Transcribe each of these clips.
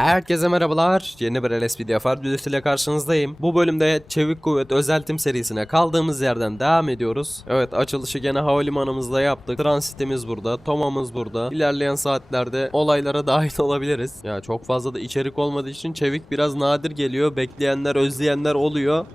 Herkese merhabalar. Yeni bir LSP Diyafar videosuyla karşınızdayım. Bu bölümde Çevik Kuvvet Özeltim serisine kaldığımız yerden devam ediyoruz. Evet açılışı gene havalimanımızda yaptık. Transitimiz burada, Toma'mız burada. İlerleyen saatlerde olaylara dahil olabiliriz. Ya çok fazla da içerik olmadığı için Çevik biraz nadir geliyor. Bekleyenler, özleyenler oluyor.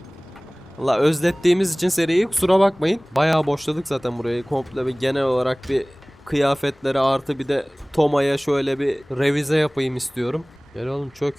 Valla özlettiğimiz için seriyi kusura bakmayın. Bayağı boşladık zaten burayı. Komple bir genel olarak bir kıyafetleri artı bir de Toma'ya şöyle bir revize yapayım istiyorum. Gel oğlum çök.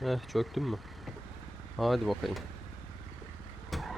Heh çöktün mü? Hadi bakayım.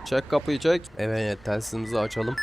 Çek kapıyı çek. Evet telsizimizi açalım.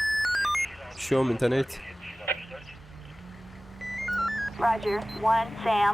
Show internet.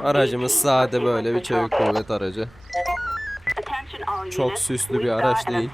Aracımız sade böyle bir çevik kuvvet aracı. Çok süslü bir araç değil.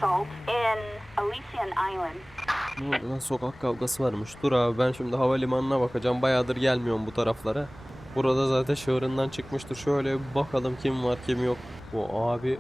lan sokak kavgası varmış. Dur abi ben şimdi havalimanına bakacağım. Bayağıdır gelmiyorum bu taraflara. Burada zaten şehrinden çıkmıştır. Şöyle bir bakalım kim var kim yok. Bu abi.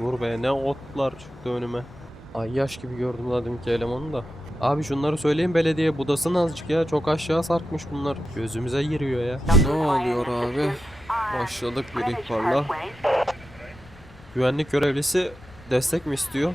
Dur be ne otlar çıktı önüme. Ay yaş gibi gördüm la deminki elemanı da. Abi şunları söyleyin belediye budasın azıcık ya. Çok aşağı sarkmış bunlar. Gözümüze giriyor ya. Ne oluyor abi? Başladık bir ihbarla. Güvenlik görevlisi destek mi istiyor?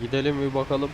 Gidelim bir bakalım.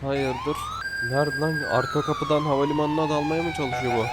Hayırdır? Nerede lan? Arka kapıdan havalimanına dalmaya mı çalışıyor bu?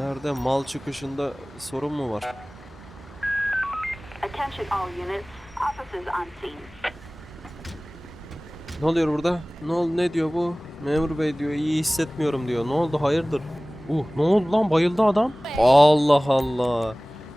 Nerede? Mal çıkışında sorun mu var? Ne oluyor burada? Ne oldu? Ne diyor bu? Memur bey diyor. iyi hissetmiyorum diyor. Ne oldu? Hayırdır? Uh, ne oldu lan? Bayıldı adam. Allah Allah.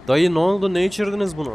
Dayı ne oldu? Ne içirdiniz buna?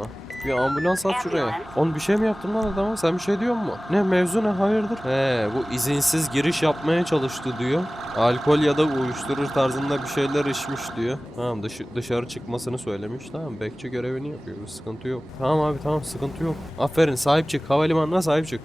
Bir ambulans at şuraya. On bir şey mi yaptın lan adama? Sen bir şey diyor mu? Ne mevzu ne? Hayırdır? He, bu izinsiz giriş yapmaya çalıştı diyor. Alkol ya da uyuşturucu tarzında bir şeyler içmiş diyor. Tamam dışı, dışarı çıkmasını söylemiş. Tamam bekçi görevini yapıyor. Sıkıntı yok. Tamam abi tamam sıkıntı yok. Aferin sahip çık. Havalimanına sahip çık.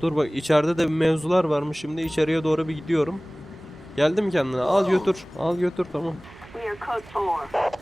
Dur bak içeride de mevzular varmış. Şimdi içeriye doğru bir gidiyorum. Geldi mi kendine? Al götür. Al götür tamam. We are code 4.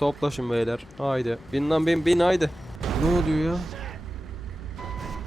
Toplaşın beyler. Haydi. Bin lan bin bin haydi. Ne oluyor ya?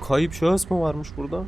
Kayıp şahıs mı varmış burada?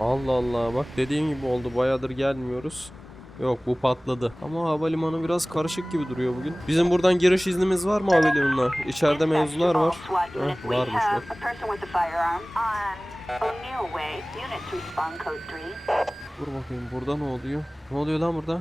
Allah Allah bak dediğim gibi oldu bayağıdır gelmiyoruz. Yok bu patladı. Ama havalimanı biraz karışık gibi duruyor bugün. Bizim buradan giriş iznimiz var mı havalimanına? İçeride mevzular var. Heh, varmış bak. a person with a firearm on O'Neill Way. Units respond code 3. Dur bakayım burada ne oluyor? Ne oluyor lan burada?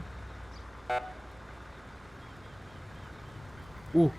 Uh.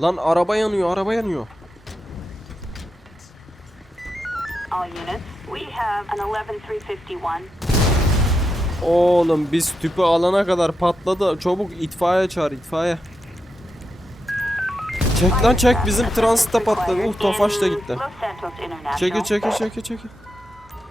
Lan araba yanıyor, araba yanıyor. All units. We have an 11351. Oğlum biz tüpü alana kadar patladı. Çabuk itfaiye çağır itfaiye. Çek lan çek bizim transitte patladı. Uh Tofaş da gitti. Los Santos International. Çeki çeki çeki çeki.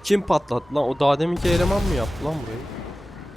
Kim patlattı lan? O daha deminki eleman mı yaptı lan burayı?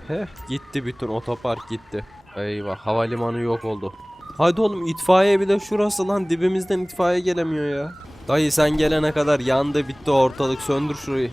Heh gitti bütün otopark gitti. Eyvah havalimanı yok oldu. Hadi oğlum itfaiye bir de şurası lan dibimizden itfaiye gelemiyor ya. Dayı sen gelene kadar yandı bitti ortalık söndür şurayı.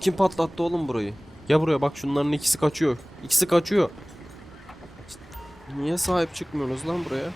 Kim patlattı oğlum burayı? Gel buraya bak şunların ikisi kaçıyor. İkisi kaçıyor. Niye sahip çıkmıyorsunuz lan buraya?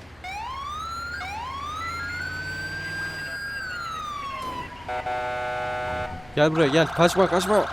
Gel buraya gel. Kaçma kaçma.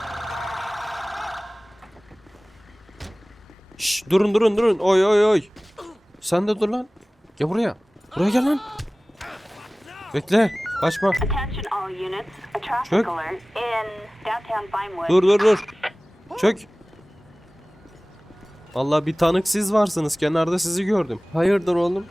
Şş, durun durun durun. Oy oy oy. Sen de dur lan. Gel buraya. Buraya gel lan. Bekle. Kaçma. Çök. Dur dur dur. Çök. Vallahi bir tanık siz varsınız. Kenarda sizi gördüm. Hayırdır oğlum?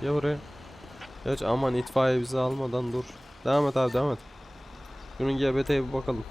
Gel buraya. Geç aman itfaiye bizi almadan dur. Devam et abi devam et. Şunun GBT'ye bir bakalım.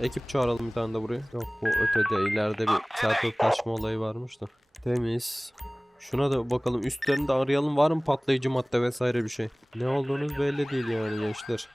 Ekip çağıralım bir tane de buraya. Yok bu ötede ileride bir çarpıp taşma olayı varmış da. Temiz. Şuna da bakalım üstlerinde arayalım var mı patlayıcı madde vesaire bir şey. Ne olduğunuz belli değil yani gençler.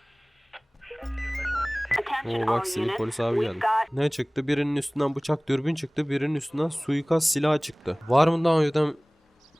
Oo bak sivil polis abi geldi. Ne çıktı? Birinin üstünden bıçak dürbün çıktı. Birinin üstünden suikast silahı çıktı. Var mı daha önceden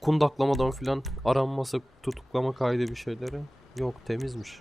kundaklamadan filan aranması, tutuklama kaydı bir şeyleri? Yok temizmiş.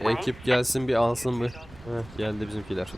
E, ekip gelsin bir alsın bir. Heh geldi bizimkiler.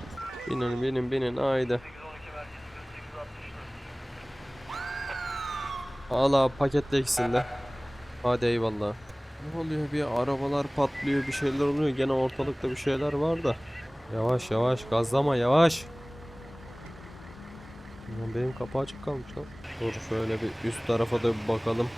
Binin binin binin haydi. Ala paketle ikisini de. Hadi eyvallah. Ne oluyor bir arabalar patlıyor bir şeyler oluyor gene ortalıkta bir şeyler var da. Yavaş yavaş gazlama yavaş. Lan benim kapı açık kalmış lan. Dur şöyle bir üst tarafa da bir bakalım.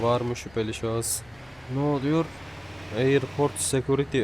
Var mı şüpheli şahıs? Ne oluyor? Airport Security.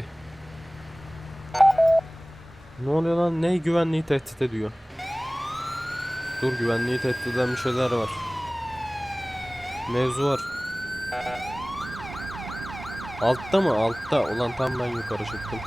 Ne oluyor lan? Ne güvenliği tehdit ediyor? Dur güvenliği tehdit eden bir şeyler var. Mevzu var. Altta mı? Altta. Ulan tam ben yukarı çıktım.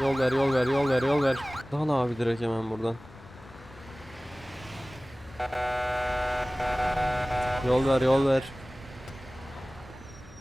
Yol ver, yol ver, yol ver, yol ver. Dal abi direkt hemen buradan. Yol ver, yol ver.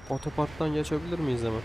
Otoparktan geçebilir miyiz hemen?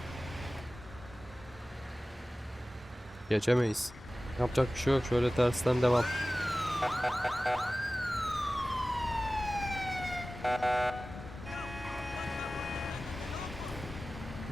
Geçemeyiz. Yapacak bir şey yok. Şöyle tersten devam.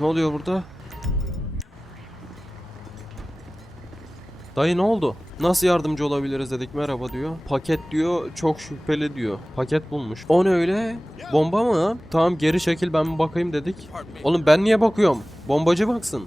Ne oluyor burada? Dayı ne oldu? Nasıl yardımcı olabiliriz dedik merhaba diyor. Paket diyor çok şüpheli diyor. Paket bulmuş. O ne öyle? Bomba mı? Tamam geri çekil ben bakayım dedik. Oğlum ben niye bakıyorum? Bombacı baksın.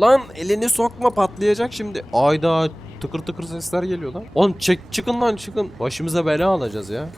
Lan elini sokma patlayacak şimdi. Ayda tıkır tıkır sesler geliyor lan. Oğlum çek çıkın lan çıkın. Başımıza bela alacağız ya.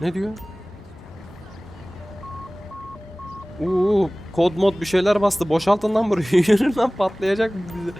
Ne diyor? Uuu kod mod bir şeyler bastı. Boşaltın lan burayı. Yürü lan patlayacak bize.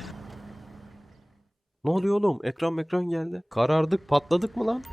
Ne oluyor oğlum? Ekran ekran geldi. Karardık patladık mı lan?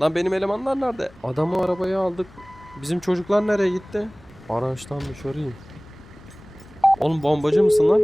Lan benim elemanlar nerede? Adamı arabaya aldık. Bizim çocuklar nereye gitti? Araçtan dışarıyım. Oğlum bombacı mısın lan?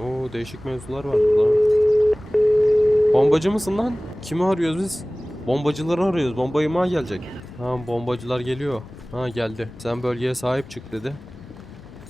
Oo değişik mevzular var burada. Bombacı mısın lan? Kimi arıyoruz biz? Bombacıları arıyoruz. Bomba imha gelecek. Tamam bombacılar geliyor. Ha geldi. Sen bölgeye sahip çık dedi.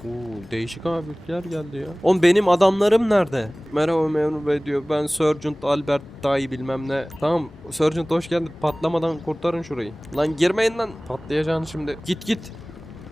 Oo değişik abiler geldi ya. Oğlum benim adamlarım nerede? Merhaba memur bey diyor. Ben Sergeant Albert Day bilmem ne. Tamam Sergeant hoş geldin. Patlamadan kurtarın şurayı. Lan girmeyin lan. Patlayacaksın şimdi. Git git.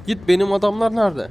Git benim adamlar nerede?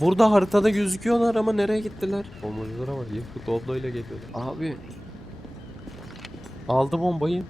Burada haritada gözüküyorlar ama nereye gittiler? Bombacılara bak. Yıkık Doblo ile geliyorlar. Abi. Aldı bombayı.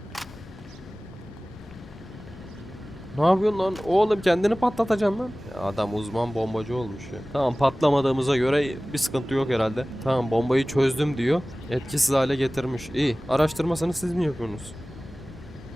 Ne yapıyorsun lan? Oğlum kendini patlatacaksın lan. Ya adam uzman bombacı olmuş ya. Tamam patlamadığımıza göre bir sıkıntı yok herhalde. Tamam bombayı çözdüm diyor. Etkisiz hale getirmiş. İyi. Araştırmasını siz mi yapıyorsunuz?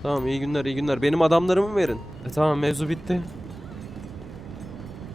Tamam iyi günler iyi günler. Benim adamlarımı verin. E tamam mevzu bitti.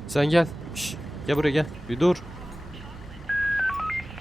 Sen gel. Şş, gel buraya gel. Bir dur.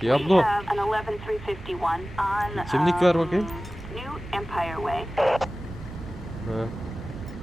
Diablo. have an 11351 on Kimlik ver bakayım. He.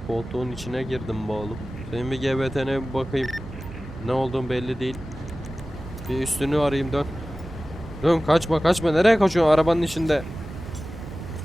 Koltuğun içine girdim oğlum. Senin bir GBT'ne bir bakayım. Ne olduğun belli değil. Bir üstünü arayayım dön. Dön kaçma kaçma nereye kaçıyorsun arabanın içinde?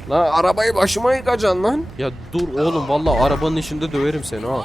Lan arabayı başıma yıkacaksın lan. Ya dur oğlum vallahi arabanın içinde döverim seni ha.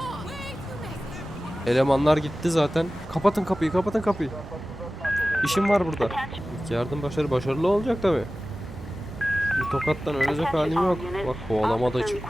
Elemanlar gitti zaten. Kapatın kapıyı kapatın kapıyı. İşim var burada. İlk yardım başarı başarılı olacak tabi. Bir tokattan ölecek halim yok. Bak kovalama da çıktı.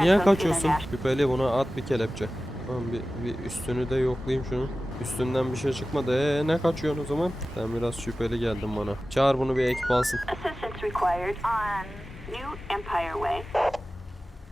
Niye kaçıyorsun? Şüpheli buna at bir kelepçe. Tamam bir, bir üstünü de yoklayayım şunu. Üstünden bir şey çıkmadı. Ee, ne kaçıyorsun o zaman? Sen biraz şüpheli geldin bana. Çağır bunu bir ekip alsın.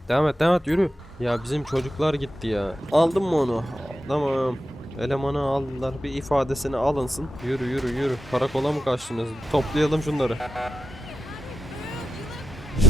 Devam et devam et yürü. Ya bizim çocuklar gitti ya. Aldın mı onu? Tamam. Elemanı aldılar. Bir ifadesini alınsın. Yürü yürü yürü. Karakola mı kaçtınız? Toplayalım şunları.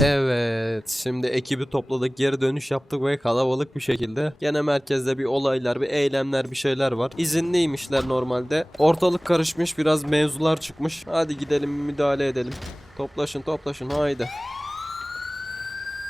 Evet, şimdi ekibi topladık, geri dönüş yaptık ve kalabalık bir şekilde. Gene merkezde bir olaylar, bir eylemler, bir şeyler var. İzinliymişler normalde. Ortalık karışmış, biraz mevzular çıkmış. Hadi gidelim müdahale edelim. Toplaşın, toplaşın, haydi.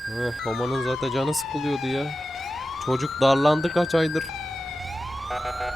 Heh, Toma'nın zaten canı sıkılıyordu ya. Çocuk darlandı kaç aydır.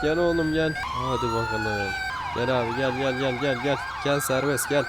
Gel oğlum gel. Hadi bakalım. Gel abi gel gel gel gel gel. Gel serbest gel.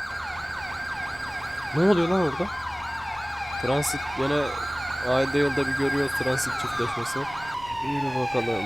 Ne oluyor lan orada? Transit yine ayda yılda bir görüyoruz transit çiftleşmesi. Yürü bakalım.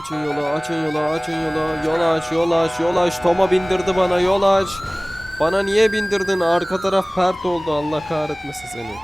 Açın yolu, açın yolu, açın yolu. Yol aç, yol aç, yol aç. Toma bindirdi bana, yol aç. Bana niye bindirdin? Arka taraf pert oldu. Allah kahretmesin seni.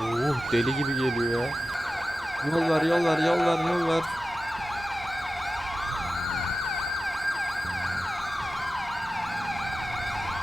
Oo, deli gibi geliyor ya. Yol ver, yol ver, yol ver, yol ver.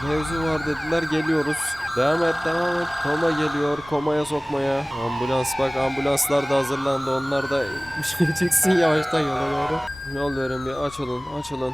Mevzu var dediler geliyoruz. Devam et devam et. Koma geliyor komaya sokmaya. Ambulans bak ambulanslar da hazırlandı. Onlar da çıksın yavaştan yola doğru. Yol verin bir açılın açılın.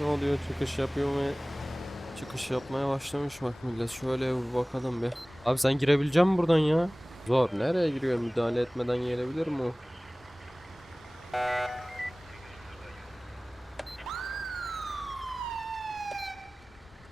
Ne oluyor çıkış yapıyor mu? Çıkış yapmaya başlamış bak millet. Şöyle bir bakalım bir. Abi sen girebilecek misin buradan ya? Zor. Nereye giriyor? Müdahale etmeden gelebilir mi?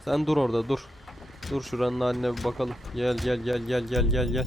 Sen dur orada dur. Dur şuranın haline bir bakalım. Gel gel gel gel gel gel gel.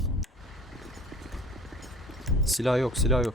Silah yok silah yok.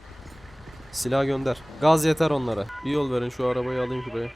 Silah gönder. Gaz yeter onlara. Bir yol verin şu arabayı alayım şuraya.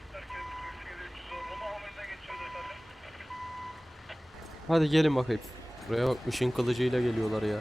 Hadi gelin bakayım. Buraya bak ışın kılıcıyla geliyorlar ya.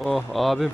Oh abim.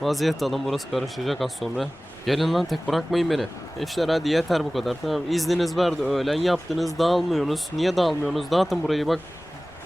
Vaziyet alın burası karışacak az sonra. Gelin lan tek bırakmayın beni. Gençler hadi yeter bu kadar tamam izniniz vardı öğlen yaptınız dağılmıyorsunuz. Niye dağılmıyorsunuz dağıtın burayı bak.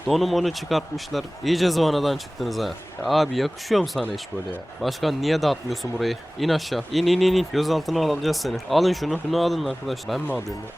Donum onu çıkartmışlar. İyice zıvanadan çıktınız ha. Ya abi yakışıyor mu sana iş böyle ya? Başkan niye dağıtmıyorsun burayı? İn aşağı. İn in in in. Gözaltına alacağız seni. Alın şunu. Şunu alın arkadaş. Ben mi alıyorum ya?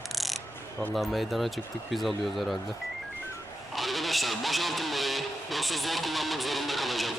Vallahi meydana çıktık biz alıyoruz herhalde. Arkadaşlar boşaltın burayı. Yoksa zor kullanmak zorunda kalacağım.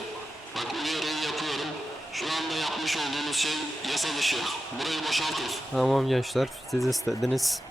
Bak uyarıyı yapıyorum. Şu anda yapmış olduğunuz şey yasa dışı. Burayı boşaltın. Tamam gençler siz istediniz.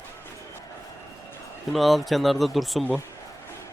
Şunu al kenarda dursun bu.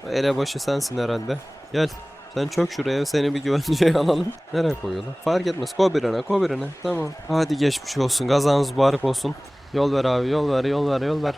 Elebaşı sensin herhalde. Gel. Sen çök şuraya seni bir güvenceye alalım. Nereye koyuyorlar? Fark etmez. Koy birine koy birine. Tamam. Hadi geçmiş olsun. Gazanız mübarek olsun. Yol ver abi yol ver yol ver yol ver.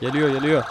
Geliyor geliyor.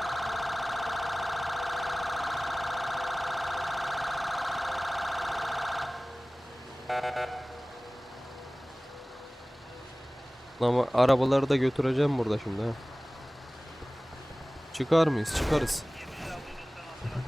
Ama arabaları da götüreceğim burada şimdi ha. Çıkar mıyız? Çıkarız.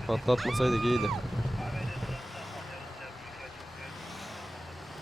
Patlatmasaydık iyiydi.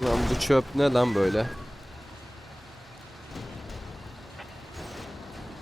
Lan bu çöp ne lan böyle?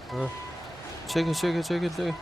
Heh. Çekil çekil çekil çekil.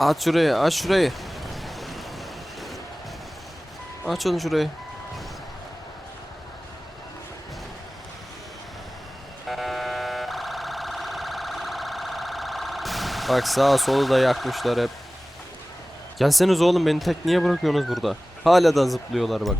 Aç şurayı aç şurayı. Açın şurayı. Bak sağa solu da yakmışlar hep. Gelseniz oğlum beni tek niye bırakıyorsunuz burada? Hala da zıplıyorlar bak.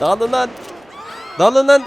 Dalın lan. Dalın lan.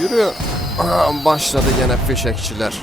Yürü. Aha, başladı gene fişekçiler.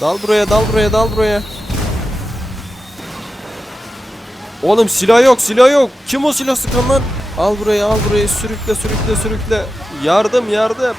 Dal buraya dal buraya dal buraya. Oğlum silah yok silah yok. Kim o silah sıkan lan? Al burayı al burayı sürükle sürükle sürükle. Yardım yardım.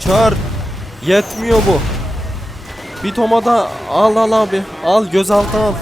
Çağır. Yetmiyor bu. Bir tomada al al abi. Al gözaltı al.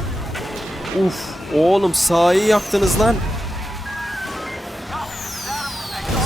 Uf oğlum sahayı yaktınız lan.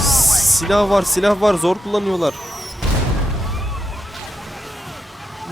Silah var silah var zor kullanıyorlar.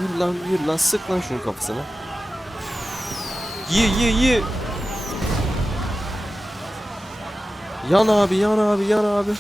Yürü lan yürü lan sık lan şunun kafasına. Ye ye ye. Yan abi yan abi yan abi.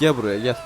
Gel buraya gel.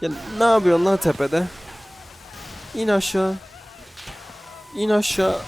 Gel ne yapıyorsun lan tepede? İn aşağı. İn aşağı.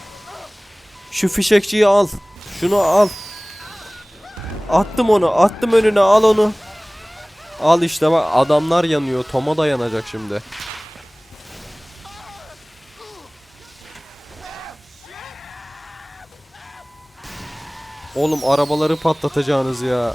Şu fişekçiyi al. Şunu al. Attım onu. Attım önüne al onu. Al işte bak adamlar yanıyor. Toma da yanacak şimdi. Oğlum arabaları patlatacağınız ya.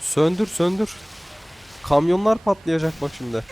Söndür söndür. Kamyonlar patlayacak bak şimdi.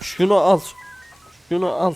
Şunu al. Şunu al.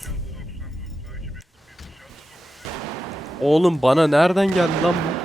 Oğlum bana nereden geldi lan bu?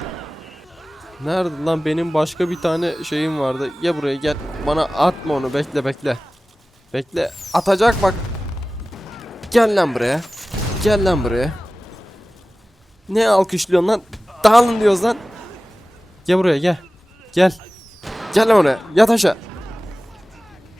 Nerede lan benim başka bir tane şeyim vardı. Gel buraya gel. Bana atma onu bekle bekle. Bekle. Atacak bak. Gel lan buraya. Gel lan buraya. Ne alkışlıyorsun lan? Dağılın diyoruz lan. Gel buraya gel. Gel. Gel lan oraya. Yat aşağı.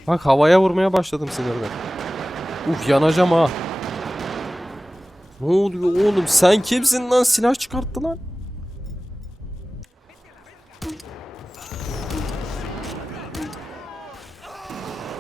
Bak havaya vurmaya başladım sinirden. Uf yanacağım ha. Ne oluyor oğlum? Sen kimsin lan? Silah çıkarttı lan.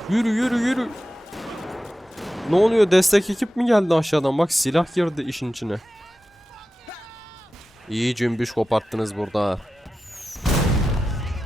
Yürü yürü yürü. Ne oluyor? Destek ekip mi geldi aşağıdan? Bak silah girdi işin içine. İyi cümbüş koparttınız burada. ha.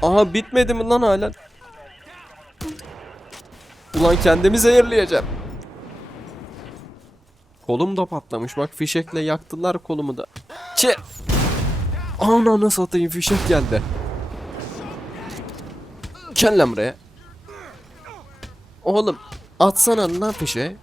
Aha bitmedi mi lan hala? Ulan kendimi zehirleyeceğim. Kolum da patlamış. Bak fişekle yaktılar kolumu da. Çe. Ananı satayım fişek geldi. Gel lan buraya. Oğlum atsana lan fişeği.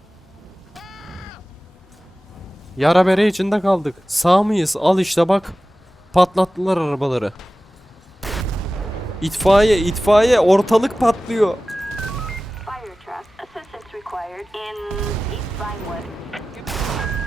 Yara bere içinde kaldık. Sağ mıyız? Al işte bak. Patlattılar arabaları. İtfaiye, itfaiye ortalık patlıyor.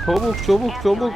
Çabuk çabuk çabuk.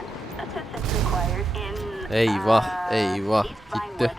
Eyvah, uh, eyvah. Gitti.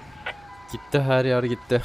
Gitti her yer gitti.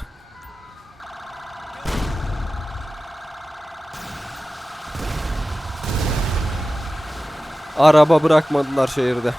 Araba bırakmadılar şehirde.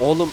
Oğlum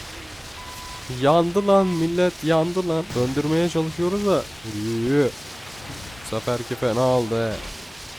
yandı lan millet yandı lan. Döndürmeye çalışıyoruz da. Bu seferki fena he.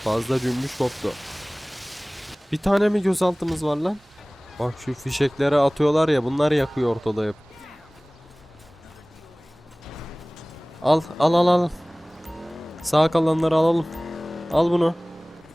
Fazla cümbüş koptu. Bir tane mi gözaltımız var lan? Bak şu fişekleri atıyorlar ya bunlar yakıyor ortada hep. Al al al al. Sağ kalanları alalım. Al bunu.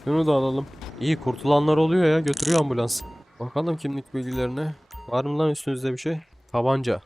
Şunu da alalım. İyi kurtulanlar oluyor ya götürüyor ambulans. Bakalım kimlik bilgilerine. Var mı lan üstünüzde bir şey? Tabanca.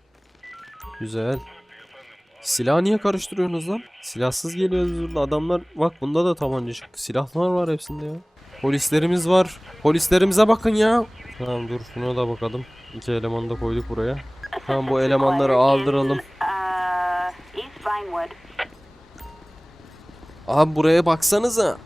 Güzel. Silah niye karıştırıyorsunuz lan? Silahsız geliyoruz burada. Adamlar bak bunda da tabanca çıktı. Silahlar var hepsinde ya. Polislerimiz var. Polislerimize bakın ya. Tamam dur şuna da bakalım. İki elemanı da koyduk buraya. Tamam bu elemanları aldıralım. Abi buraya baksanıza.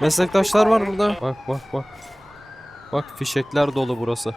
Meslektaşlar var burada. Bak bak bak. Bak fişekler dolu burası.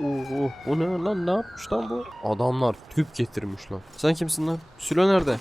Oo, bu ne lan ne yapmış lan bu? Adamlar tüp getirmiş lan. Sen kimsin lan? Sülo nerede?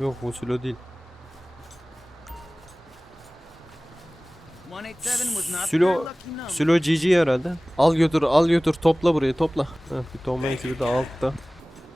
Yok bu Sülo değil. Sülo. Sülo GG herhalde. Al götür, al götür, topla burayı, topla. Heh, bir toma ekibi de altta.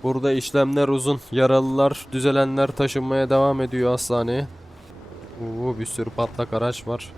Burada işlemler uzun. Yaralılar, düzelenler taşınmaya devam ediyor hastaneye. Oo, bir sürü patlak araç var.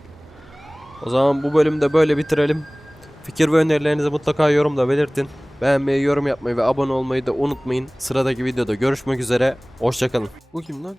O zaman bu bölümde böyle bitirelim. Fikir ve önerilerinizi mutlaka yorumda belirtin. Beğenmeyi, yorum yapmayı ve abone olmayı da unutmayın. Sıradaki videoda görüşmek üzere. Hoşçakalın. Bu kim lan?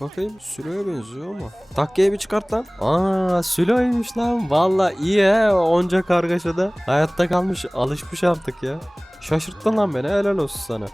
Bakayım Sülo'ya benziyor ama. Takkeye bir çıkart lan. Aa Sülo'ymuş lan. Valla iyi he onca kargaşada. Hayatta kalmış alışmış artık ya. Şaşırttın lan beni helal olsun sana.